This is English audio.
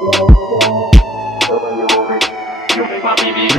You make my Baby,